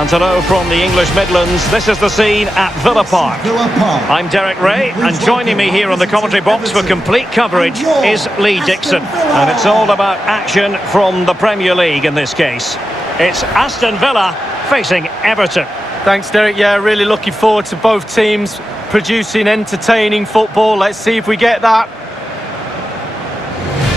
And hello from the English Midlands. This is the scene at Villa Park. Villa Park. I'm Derek Ray, and joining me here on the commentary box for complete coverage is Lee Dixon. And it's all about action from the Premier League in this case. It's Aston Villa facing Everton. Thanks, Derek. Yeah, really looking forward to both teams producing entertaining football. Let's see if we get that.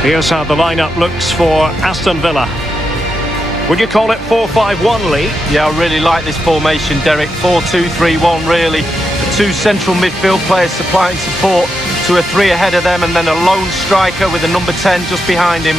Here's how the lineup looks for Aston Villa. Would you call it 4-5-1, Lee? Yeah, I really like this formation, Derek. 4-2-3-1, really. The two central midfield players supplying support to a three ahead of them and then a lone striker with a number 10 just behind him.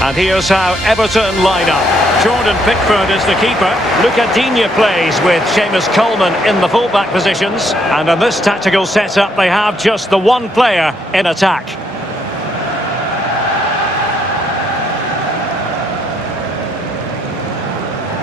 And here's how Everton line up. Jordan Pickford is the keeper. Luca Digne plays with Seamus Coleman in the fullback positions. And in this tactical setup, they have just the one player in attack.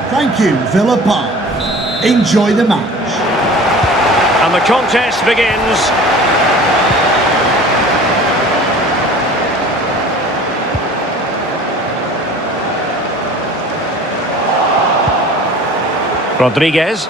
Thank you, Villa Park. Enjoy the match. And the contest begins. Rodriguez.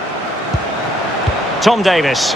Tom Davies.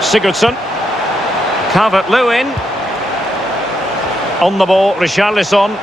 Sigurdsson. Calvert-Lewin. On the ball, Richarlison.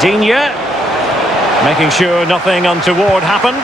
Digne. Making sure nothing untoward happened.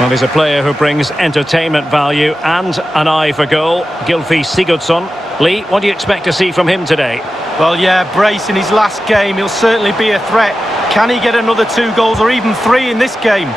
Well, he's a player who brings entertainment value and an eye for goal. Gylfi Sigurdsson. Lee, what do you expect to see from him today? Well, yeah, brace in his last game. He'll certainly be a threat. Can he get another two goals or even three in this game?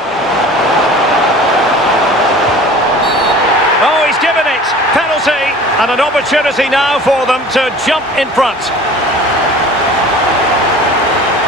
Oh, he's given it. Penalty. And an opportunity now for them to jump in front.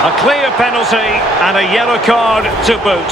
A clear penalty and a yellow card to boot.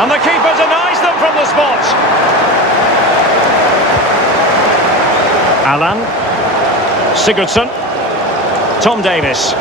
And the keeper denies them from the spot. Allan. Sigurdsson. Tom Davies.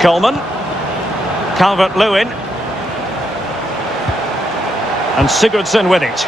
Coleman. Calvert-Lewin. And Sigurdsson with it.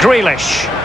Grealish.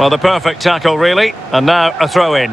Well, the perfect tackle, really. And now a throw-in.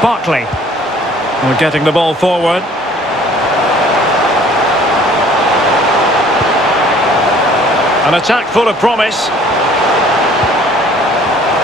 Barkley. We're getting the ball forward. An attack full of promise.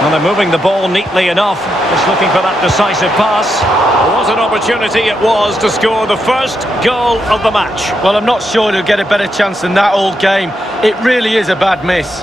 Well, they're moving the ball neatly enough. Just looking for that decisive pass. What an opportunity it was to score the first goal of the match. Well, I'm not sure he'll get a better chance than that all game. It really is a bad miss.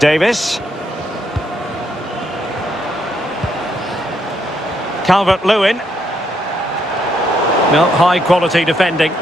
Davies. Calvert-Lewin. No, high quality defending.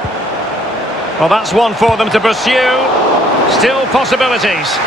Well, that's one for them to pursue. Still possibilities.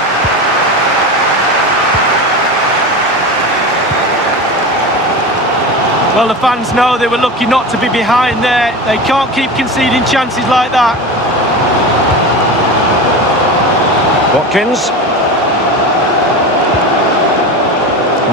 Well, the fans know they were lucky not to be behind there. They can't keep conceding chances like that. Watkins.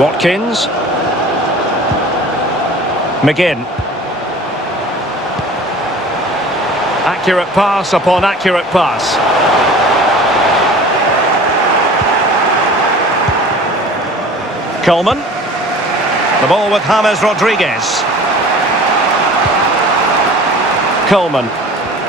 Watkins. McGinn. Accurate pass upon accurate pass. Coleman. The ball with James Rodriguez. Coleman.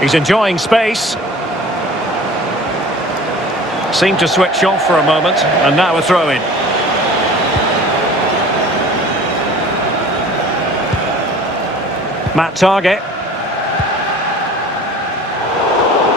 He's enjoying space. Seemed to switch off for a moment, and now a throw-in. Matt Targett.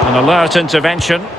An alert intervention.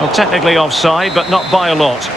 Well, technically offside, but not by a lot.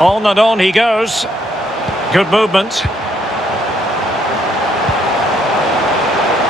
On and on he goes. Good movement.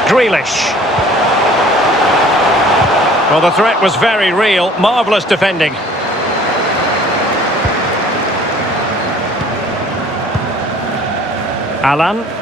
Grealish. Well, the threat was very real. Marvellous defending. Allan.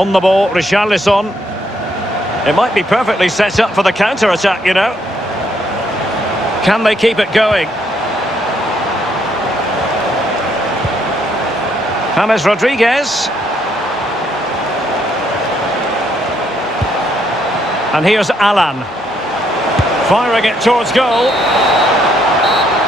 On the ball, Richarlison. It might be perfectly set up for the counter-attack, you know. Can they keep it going? James Rodriguez. And here's Allan. Firing it towards goal.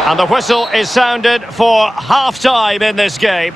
And the whistle is sounded for half-time in this game.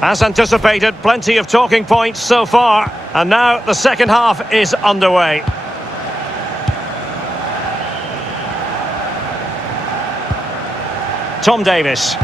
As anticipated, plenty of talking points so far. And now the second half is underway. Tom Davies.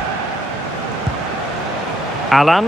Allan.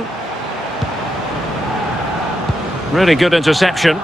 Really good interception.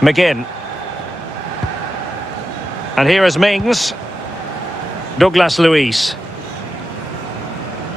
McGinn. And here is Mings. Douglas Luiz.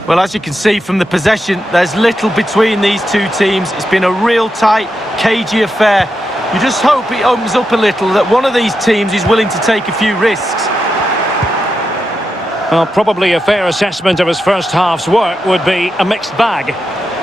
Well, as you can see from the possession, there's little between these two teams. It's been a real tight, cagey affair. You just hope it opens up a little, that one of these teams is willing to take a few risks. Well, probably a fair assessment of his first half's work would be a mixed bag.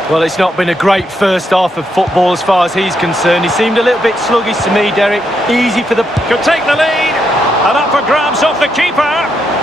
Well, it's not been a great first half of football as far as he's concerned. He seemed a little bit sluggish to me, Derek. Easy for the... Could take the lead. And up for grabs off the keeper.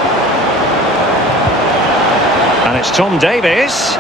And it's Tom Davies.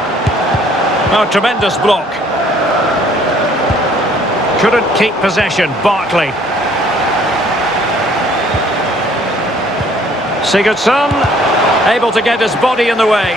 Oh, tremendous block. Couldn't keep possession, Barkley. Sigurdsson, able to get his body in the way.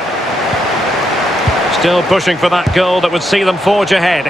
Still pushing for that goal that would see them forge ahead.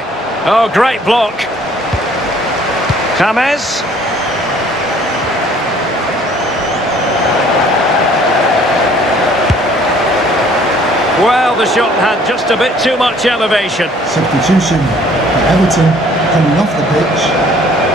Oh, great block. James. Well, the shot had just a bit too much elevation. Substitution for Everton coming off the pitch.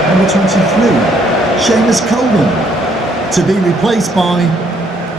Number 23, Seamus Coleman. To be replaced by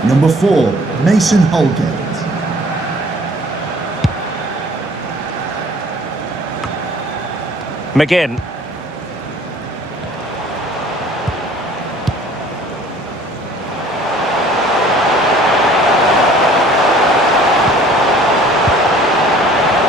number 4, Mason Holgate. McGinn.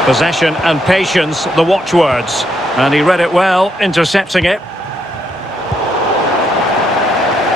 Possession and patience, the watchwords. And he read it well, intercepting it.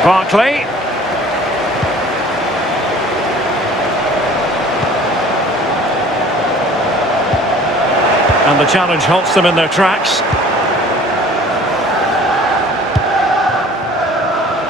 Barkley. And the challenge halts them in their tracks.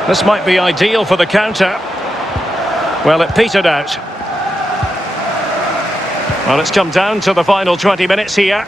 This might be ideal for the counter. Well, it petered out. Well, it's come down to the final 20 minutes here.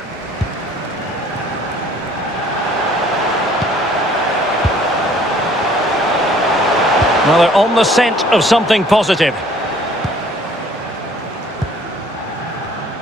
Well, they're on the scent of something positive.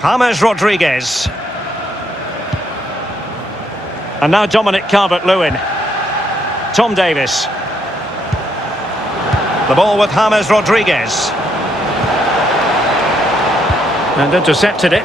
James Rodriguez. And now Dominic Calvert-Lewin. Tom Davies. The ball with James Rodriguez. And intercepted it.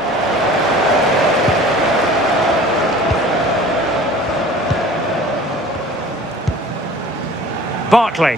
Barkley.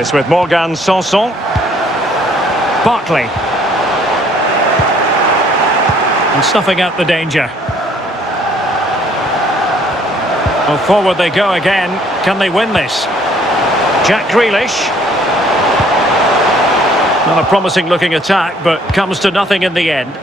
It's with Morgan Sanson. Barkley. And snuffing out the danger. Well, forward they go again. Can they win this? Jack Grealish. Not a promising looking attack, but comes to nothing in the end.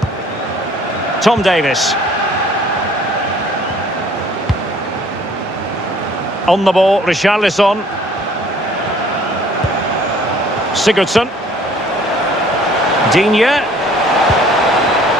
Tom Davies. On the ball, Richarlison. Sigurdsson. Digne.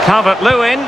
Calvert-Lewin.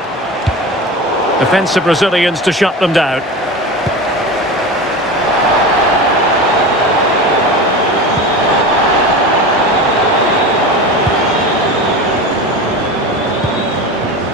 Defensive Brazilians to shut them down.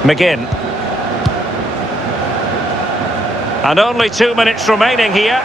McGinn. And only two minutes remaining here.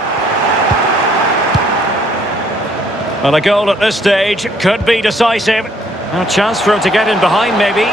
Well, a goal at this stage could be decisive. A chance for him to get in behind, maybe.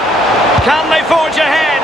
Can they forge ahead?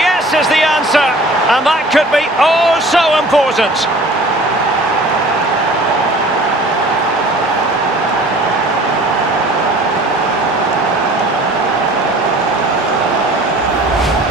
Yes is the answer. And that could be oh so important.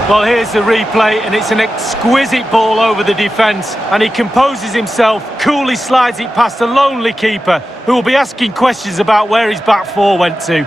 Well, here's the replay, and it's an exquisite ball over the defence. And he composes himself, coolly slides it past a lonely keeper, who will be asking questions about where his back four went to.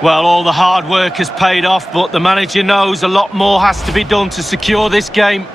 Well, all the hard work has paid off, but the manager knows a lot more has to be done to secure this game.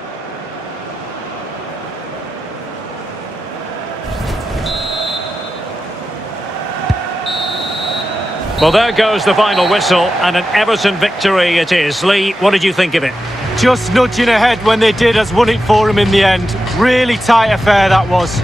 Well, there goes the final whistle, and an Everton victory it is. Lee, what did you think of it? Just nudging ahead when they did has won it for him in the end. Really tight affair that was.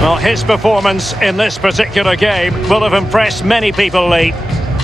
Well, his performance in this particular game will have impressed many people, Lee.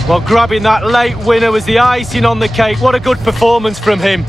Well, grabbing that late winner was the icing on the cake. What a good performance from him.